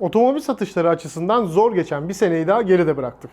Otomobil satışları açısından zor geçen bir seneyi daha geride bıraktık.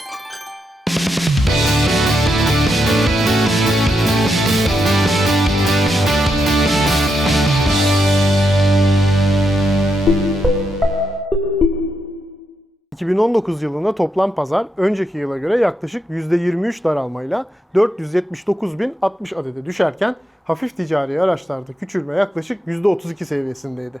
...2019 yılında toplam pazar önceki yıla göre yaklaşık %23 daralmayla 479.060 adede düşerken hafif ticari araçlarda küçülme yaklaşık %32 seviyesindeydi.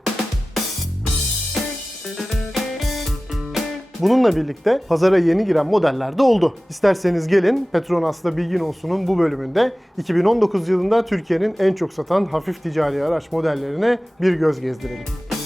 Bununla birlikte pazara yeni giren modeller de oldu. İsterseniz gelin Petronas'ta bilgin olsunun bu bölümünde 2019 yılında Türkiye'nin en çok satan hafif ticari araç modellerine bir göz gezdirelim.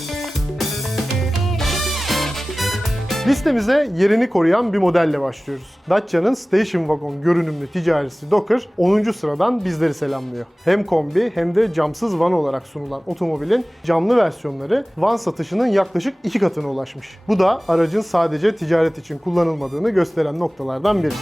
Listemize yerini koruyan bir modelle başlıyoruz. Dacia'nın Station Wagon görünümlü ticarisi Docker 10. sıradan bizleri selamlıyor. Hem kombi hem de camsız van olarak sunulan otomobilin camlı versiyonları van satışının yaklaşık iki katına ulaşmış. Bu da aracın sadece ticaret için kullanılmadığını gösteren noktalardan biri.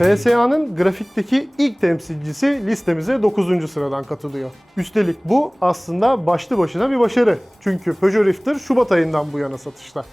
PSA'nın grafikteki ilk temsilcisi listemize 9. sıradan katılıyor. Üstelik bu aslında başlı başına bir başarı. Çünkü Peugeot Rifter Şubat ayından bu yana satışta.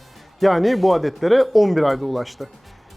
Yani bu adetlere 11 ayda ulaştı.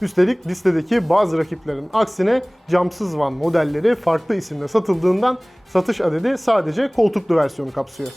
Üstelik listedeki bazı rakiplerin aksine camsız van modelleri farklı isimle satıldığından satış adedi sadece koltuklu versiyonu kapsıyor.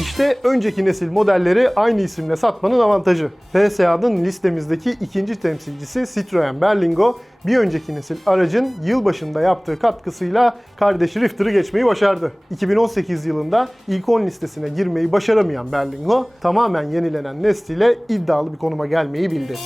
İşte önceki nesil modelleri aynı isimle satmanın avantajı. PSA'nın listemizdeki ikinci temsilcisi Citroen Berlingo, bir önceki nesil aracın yılbaşında yaptığı katkısıyla kardeşi Rifter'ı geçmeyi başardı. 2018 yılında ilk 10 listesine girmeyi başaramayan Berlingo, tamamen yenilenen nesliyle iddialı bir konuma gelmeyi bildi.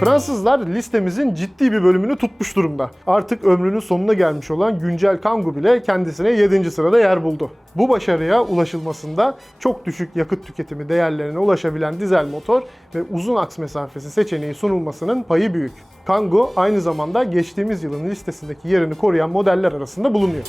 Fransızlar listemizin ciddi bir bölümünü tutmuş durumda. Artık ömrünün sonuna gelmiş olan güncel Kangoo bile kendisine 7. sırada yer buldu. Bu başarıya ulaşılmasında çok düşük yakıt tüketimi değerlerine ulaşabilen dizel motor ve uzun aks mesafesi seçeneği sunulmasının payı büyük. Kangoo aynı zamanda geçtiğimiz yılın listesindeki yerini koruyan modeller arasında bulunuyor.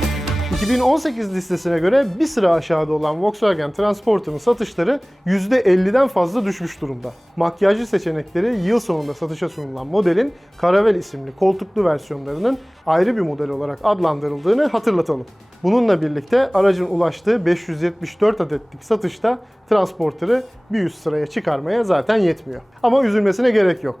2018 listesine göre bir sıra aşağıda olan Volkswagen Transporter'ın satışları %50'den fazla düşmüş durumda. Makyajlı seçenekleri yıl sonunda satışa sunulan modelin Caravelle isimli koltuklu versiyonlarının ayrı bir model olarak adlandırıldığını hatırlatalım. Bununla birlikte aracın ulaştığı 574 adetlik satışta Transporter'ı bir üst sıraya çıkarmaya zaten yetmiyor. Ama üzülmesine gerek yok.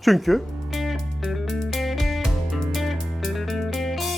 Çünkü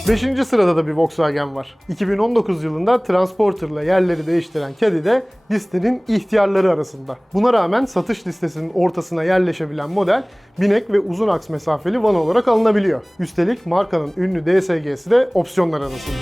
5. sırada da bir Volkswagen var. 2019 yılında Transporter'la yerleri değiştiren Caddy de listenin ihtiyarları arasında. Buna rağmen satış listesinin ortasına yerleşebilen model binek ve uzun aks mesafeli van olarak alınabiliyor. Üstelik markanın ünlü DSG'si de opsiyonlar arasında.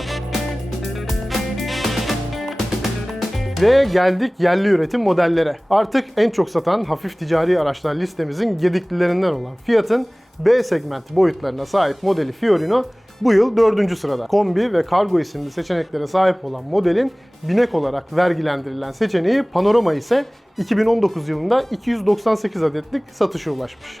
Ve geldik yerli üretim modellere. Artık en çok satan hafif ticari araçlar listemizin gediklilerinden olan Fiat'ın B segment boyutlarına sahip modeli Fiorino bu yıl 4. sırada. Kombi ve kargo isimli seçeneklere sahip olan modelin binek olarak vergilendirilen seçeneği Panorama ise 2019 yılında 298 adetlik satışa ulaşmış.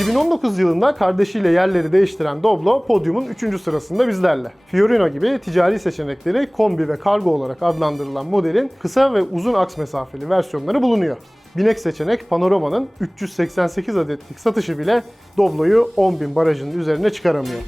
2019 yılında kardeşiyle yerleri değiştiren Doblo podyumun 3. sırasında bizlerle. Fiorino gibi ticari seçenekleri kombi ve kargo olarak adlandırılan modelin kısa ve uzun aks mesafeli versiyonları bulunuyor. Binek seçenek Panorama'nın 388 adetlik satışı bile Doblo'yu 10.000 barajının üzerine çıkaramıyor.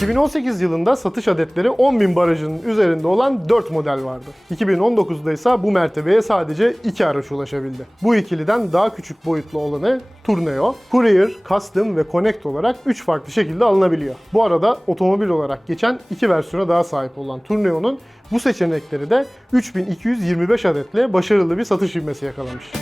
2018 yılında satış adetleri 10.000 barajının üzerinde olan 4 model vardı. 2019'da ise bu mertebeye sadece 2 araç ulaşabildi. Bu ikiliden daha küçük boyutlu olanı Tourneo, Courier, Custom ve Connect olarak 3 farklı şekilde alınabiliyor. Bu arada otomobil olarak geçen iki versiyona daha sahip olan Tourneo'nun bu seçenekleri de 3225 adetle başarılı bir satış ivmesi yakalamış.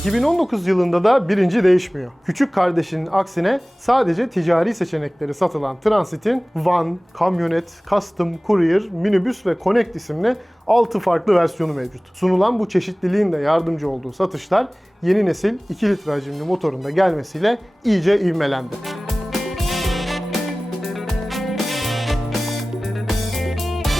2019 yılında da birinci değişmiyor. Küçük kardeşinin aksine sadece ticari seçenekleri satılan Transit'in van, kamyonet, custom, courier, minibüs ve connect isimli 6 farklı versiyonu mevcut. Sunulan bu çeşitliliğin de yardımcı olduğu satışlar yeni nesil 2 litre hacimli motorun da gelmesiyle iyice ivmelendi.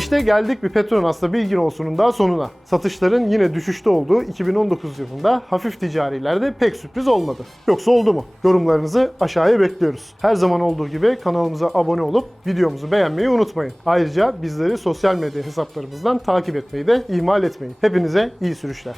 İşte geldik bir Petronas'ta bilgin olsunun daha sonuna. Satışların yine düşüşte olduğu 2019 yılında hafif ticarilerde pek sürpriz olmadı. Yoksa oldu mu? Yorumlarınızı aşağıya bekliyoruz. Her zaman olduğu gibi kanalımıza abone olup videomuzu beğenmeyi unutmayın. Ayrıca bizleri sosyal medya hesaplarımızdan takip etmeyi de ihmal etmeyin. Hepinize iyi sürüşler.